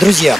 Друзья,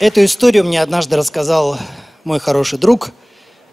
эту историю мне однажды рассказал мой хороший друг.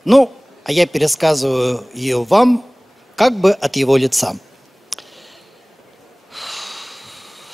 Ну, а я пересказываю ее вам, как бы от его лица.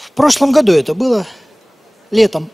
В прошлом году это было, летом.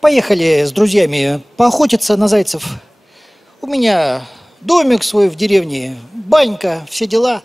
Поехали с друзьями поохотиться на зайцев. У меня домик свой в деревне, банька, все дела.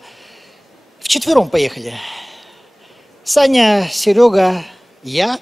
Вчетвером поехали. Саня, Серега, я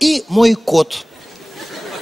и мой кот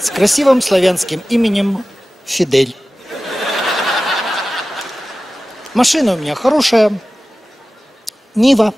с красивым славянским именем Фидель. Машина у меня хорошая, Нива.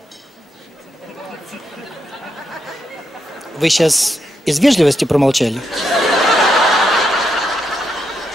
Вы сейчас из вежливости промолчали?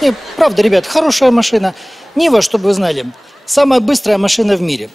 Не, правда, ребят, хорошая машина. Нива, чтобы вы знали, самая быстрая машина в мире.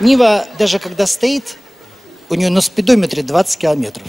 Нива, даже когда стоит, у нее на спидометре 20 километров.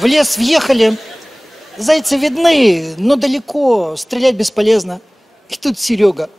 В лес въехали, зайцы видны, но далеко, стрелять бесполезно. И тут Серега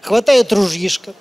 хватает ружьишко,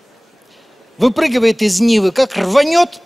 выпрыгивает из Нивы, как рванет.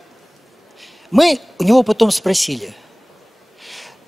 Мы у него потом спросили,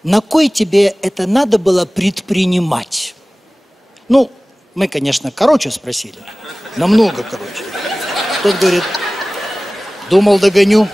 на кой тебе это надо было предпринимать? Ну, мы, конечно, короче спросили, намного короче. Тот говорит, думал, догоню.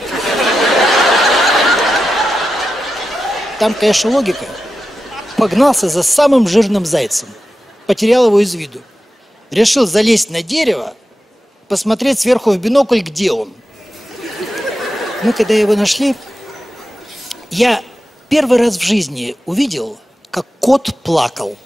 Там, конечно, логика. Погнался за самым жирным зайцем. Потерял его из виду. Решил залезть на дерево, посмотреть сверху в бинокль, где он. Мы, когда его нашли, я первый раз в жизни увидел, как кот плакал.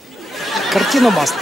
Картина масла.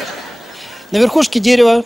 На верхушке дерева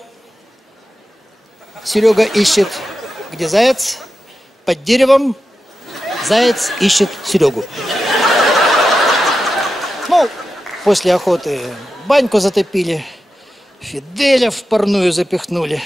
Серега ищет, где заяц. Под деревом заяц ищет Серегу. Ну, после охоты баньку затопили, Фиделя в парную запихнули.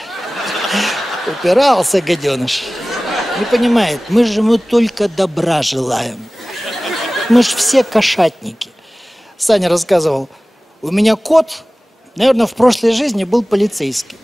Упирался гаденыш. Не понимает, мы же ему только добра желаем. Мы же все кошатники. Саня рассказывал, у меня кот, наверное, в прошлой жизни был полицейским.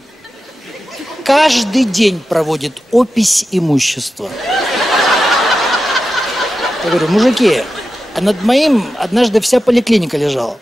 Каждый день проводит опись имущества. Я говорю, мужики, а над моим однажды вся поликлиника лежала.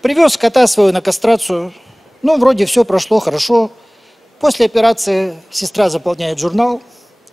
Привез кота свою на кастрацию. Ну, вроде все прошло хорошо. После операции сестра заполняет журнал,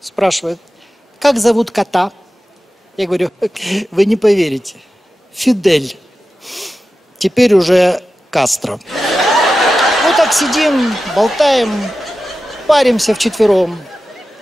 спрашивает, как зовут кота? Я говорю, вы не поверите. Фидель. Теперь уже Кастро. Вот так сидим, болтаем, паримся вчетвером,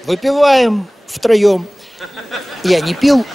выпиваем втроем. Я не пил,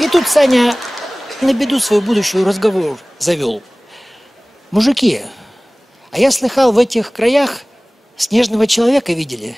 и тут Саня на беду свою будущую разговор завел. Мужики, а я слыхал, в этих краях снежного человека видели.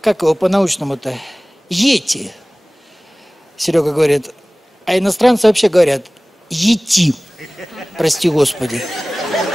Как его по-научному-то? Ети. Серега говорит, а иностранцы вообще говорят, ети. Прости господи.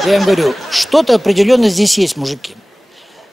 Я им говорю, что-то определенно здесь есть, мужики.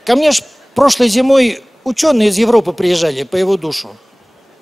Ко мне ж прошлой зимой ученые из Европы приезжали по его душу.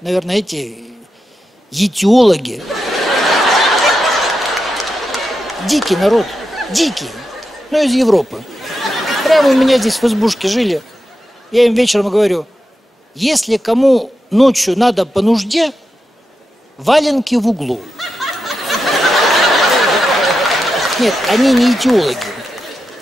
Наверное, эти етиологи. Дикий народ, дикий, ну из Европы. Прямо у меня здесь в избушке жили. Я им вечером говорю, если кому ночью надо по нужде, валенки в углу. Нет, они не этиологи,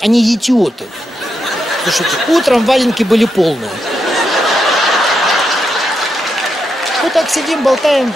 они этиоты. Слушайте, утром валенки были полные. Вот так сидим, болтаем.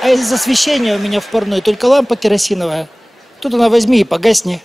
А из освещения у меня в парной только лампа керосиновая. Тут она возьми и погасни.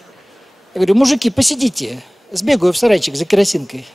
Я говорю, мужики, посидите. Сбегаю в сарайчик за керосинкой.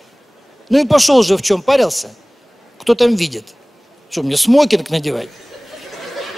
Ну и пошел же, в чем парился. Кто там видит? Что, мне смокинг надевать?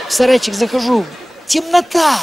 В сарайчик захожу. Темнота.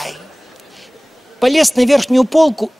Полез на верхнюю полку.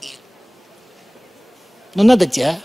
Ну надо тебя.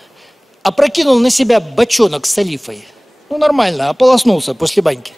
Опрокинул на себя бочонок с олифой. Ну нормально, ополоснулся после баньки.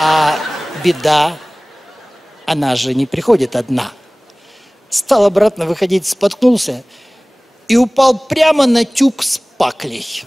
А беда, она же не приходит одна. Стал обратно выходить, споткнулся и упал прямо на тюк с паклей.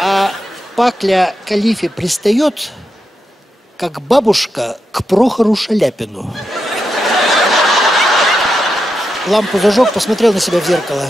А пакля к Алифе пристает, как бабушка к Прохору Шаляпину. Лампу зажег, посмотрел на себя в зеркало.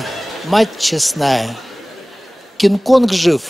Мать честная, Кинг-Конг жив.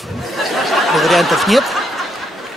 Но вариантов нет.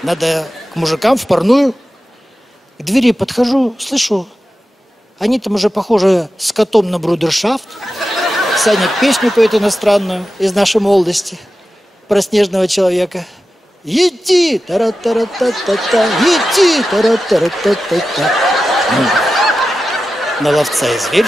Надо к мужикам в парную. К двери подхожу, слышу, они там уже похожи с котом на брудершафт. Саня песню поет иностранную из нашей молодости про снежного человека. Иди, тара тара та та та иди, тара тара та та та Ну, на ловца и зверь.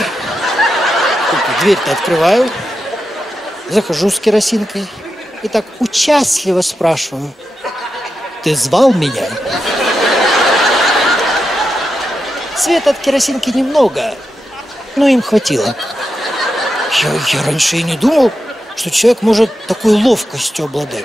Дверь-то открываю, захожу с керосинкой и так участливо спрашиваю. Ты звал меня? Свет от керосинки немного, но им хватило. Я, я раньше и не думал, что человек может такой ловкостью обладать.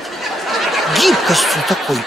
Гибкостью такой,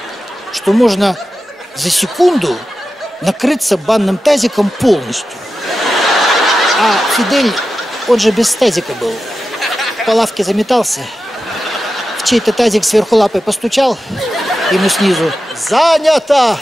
что можно за секунду накрыться банным тазиком полностью. А Фидель, он же без тазика был. По лавке заметался, в чей-то тазик сверху лапой постучал, ему снизу «Занято!»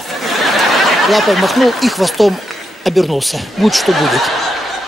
Лапой махнул и хвостом обернулся. Будь что будет.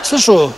Слышу,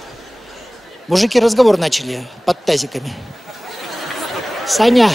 мужики разговор начали под тазиками. Саня,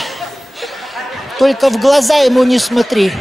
только в глаза ему не смотри.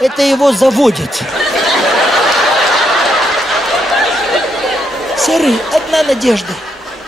Это его заводит. Серый, одна надежда.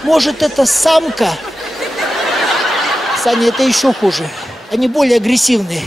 Может, это самка? Саня, это еще хуже. Они более агрессивные.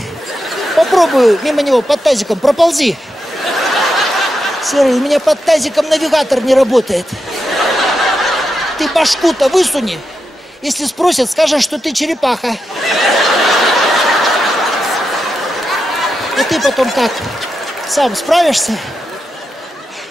Попробую мимо него под тазиком проползи. Серый, у меня под тазиком навигатор не работает. Ты башку-то высуни. Если спросят, скажешь, что ты черепаха. И ты потом как? Сам справишься?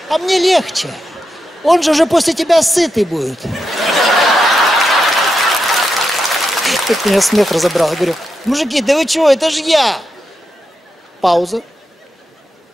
А мне легче. Он же уже после тебя сытый будет. Как меня смех разобрал. Я говорю, мужики, да вы чего, это же я. Пауза,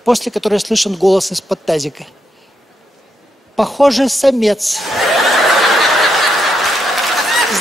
после которой слышен голос из-под тазика. Похоже, самец.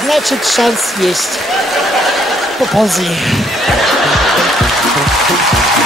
Значит, шанс есть. Поползли.